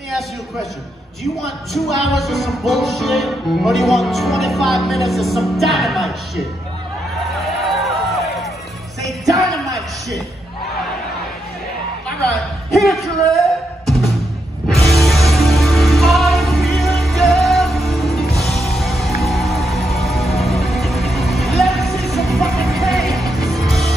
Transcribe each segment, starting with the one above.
me ask you a question. Do you want two hours of some bullshit, or do you want 25 minutes of some dynamite shit?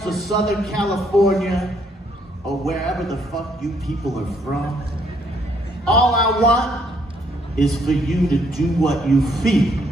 Girls of Southern California, or wherever the fuck you people are from, all I want is for you to do what you feel.